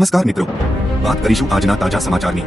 નમસ્કાર મિત્રો. વાત કરીશું આજના તાજા સમાચારની.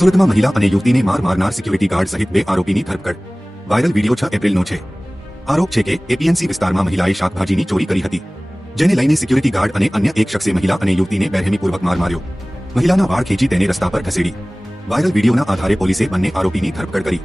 સુરતમાં મહિલા અને યુવતીને માર મારનાર સિક્યુરિટી ગાર્ડ સહિત બે આરોપીની ધરપકડ. વાયરલ વીડિયો છ એપ્રિલનો છે. આરોપ છે કે એપીએનસી વિસ્તારમાં મહિલાએ શાકભાજીની ચોરી કરી હતી, જેને લઈને સિક્યુરિટી ગાર્ડ અને અન્ય એક શખ્સે મહિલા અને યુવતીને બેરહેમીપૂર્વક માર માર્યો. મહિલાના વાળ ખેંચી તેને રસ્તા પર ઘસેડી વાયરલ વિડીયોના આધારે પોલીસે બંને આરોપીની ધરપકડ કરી.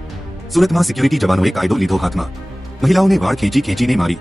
સુરતમાં સિક્યુરિટી જવાનોએ કાયદો લીધો હાથમાં. મહિલાઓને વાળ ખેંચી ખેંચીને મારી.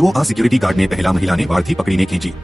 જુઓ આ સિક્યુરિટી ગાર્ડને પહેલા મહિલાને વાળથી પકડીને ખેંચી.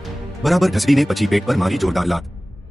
બરાબર ઢસડીને પછી પેટ પર મારી જોરદાર લાત.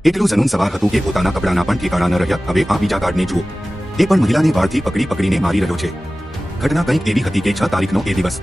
એટલું જનુન સવાર હતું કે પોતાના કપડાના પણ ઠેકાણા ન રહ્યા. હવે આ બીજા ગાર્ડને જુઓ. એ પણ મહિલાને વાળથી પકડી પકડીને મારી રહ્યો છે. ઘટના કંઈક એવી હતી કે છ તારીખનો એ દિવસ.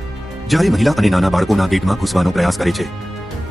જ્યારે મહિલા અને નાના બાળકોના ગેટમાં ઘૂસવાનો પ્રયાસ કરે છે.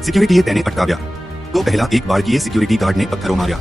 સિક્યુરિટીએ તેને અટકાવ્યા. તો પહેલા એક બાળકીએ સિક્યુરિટી ગાર્ડને પથ્થરો માર્યા.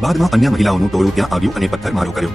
બાદમાં અન્ય મહિલાઓનું ટોળું ત્યાં આવ્યું અને પથ્થર મારો કર્યો.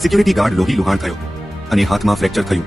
સિક્યુરિટી ગાર્ડ લોહી લુહાણ થયો અને હાથમાં ફ્રેક્ચર થયું.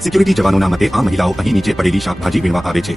સિક્યુરિટી જવાનોના મતે આ મહિલાઓ અહીં નીચે પડેલી શાકભાજી વીણવા આવે છે.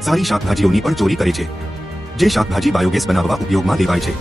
સારી શાકભાજીઓની પણ ચોરી કરે છે. જે શાકભાજી બાયોગેસ બનાવવા ઉપયોગમાં લેવાય છે.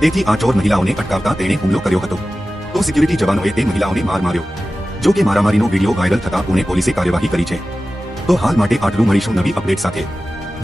તેથી આ ચોર મહિલાઓને અટકાવતા તેણે હુમલો કર્યો હતો. તો સિક્યુરિટી જવાનોએ તે મહિલાઓને માર માર્યો. જો કે મારામારીનો વીડિયો વાયરલ થતા પુણે પોલીસે કાર્યવાહી કરી છે. તો હાલ માટે આટલું મળીશું નવી અપડેટ સાથે.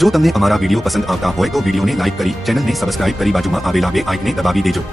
જો તમને અમારા વીડિયો પસંદ આવતા હોય તો વિડીયોને લાઇક કરી, ચેનલને સબસ્ક્રાઇબ કરી બાજુમાં આવેલા બે આઇકને દબાવી દેજો.